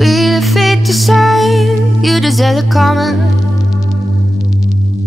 We a fate to you deserve the karma.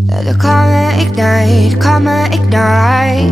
Let The karma ignite, karma ignite.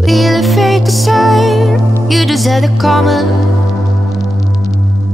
We a fate to you deserve the karma.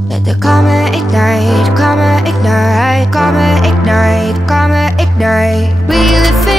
Let the karma ignite, karma ignite, karma ignite, karma ignite. We a fate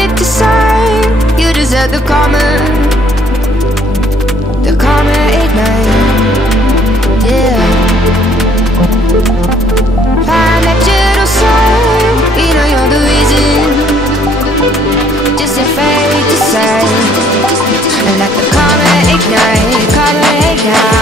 karma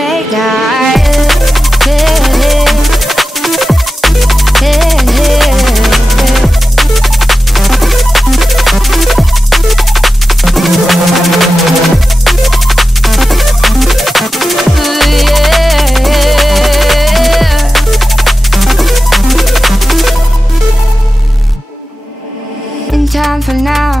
Time for now,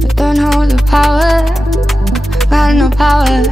but don't hold the power. Got no power.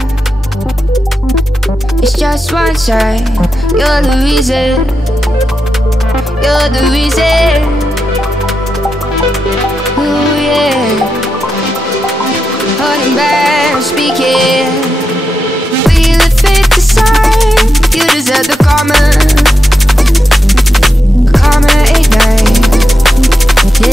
It's just one side. You're the reason. You're the reason. Ooh yeah. Holding back, speaking.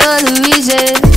You're the reason.